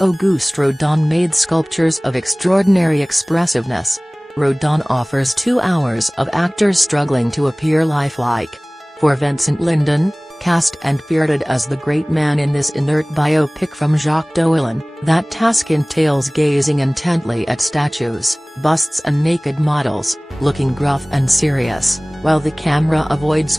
Auguste Rodin made sculptures of extraordinary expressiveness. Rodin offers two hours of actors struggling to appear lifelike. For Vincent Lindon, cast and bearded as the great man in this inert biopic from Jacques Doillon, that task entails gazing intently at statues, busts and naked models, looking gruff and serious, while the camera avoids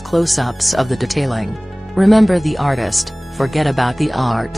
close-ups of the detailing. Remember the artist, forget about the art.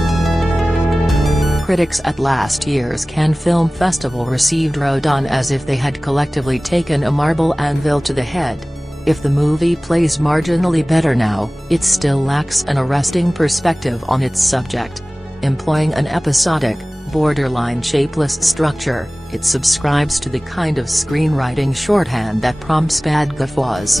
Critics at last year's Cannes Film Festival received Rodin as if they had collectively taken a marble anvil to the head. If the movie plays marginally better now, it still lacks an arresting perspective on its subject. Employing an episodic, borderline shapeless structure, it subscribes to the kind of screenwriting shorthand that prompts bad guffaws.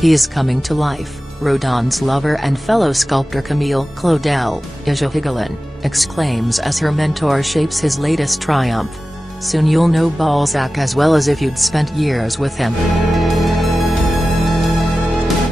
He is coming to life. Rodin's lover and fellow sculptor Camille Claudel, Izïa Higelin, exclaims as her mentor shapes his latest triumph. Soon you'll know Balzac as well as if you'd spent years with him.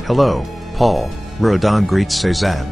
Hello, Paul, Rodin greets Cézanne.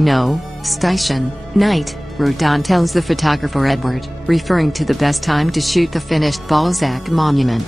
No, Steichen, night, Rodin tells the photographer Edward, referring to the best time to shoot the finished Balzac monument.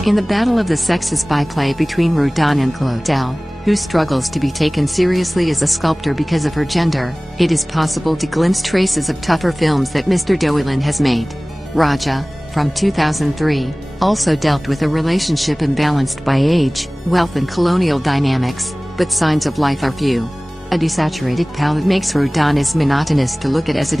In the Battle of the Sexes byplay between Rodin and Claudel, who struggles to be taken seriously as a sculptor because of her gender, it is possible to glimpse traces of tougher films that Mr. Doillon has made. Raja, from 2003, also dealt with a relationship imbalanced by age, wealth and colonial dynamics, but signs of life are few. A desaturated palette makes Rodin as monotonous to look at as it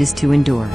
is to endure.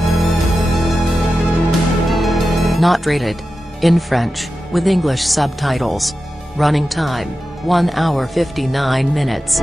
Not rated. In French with English subtitles. Running time, 1 hour 59 minutes.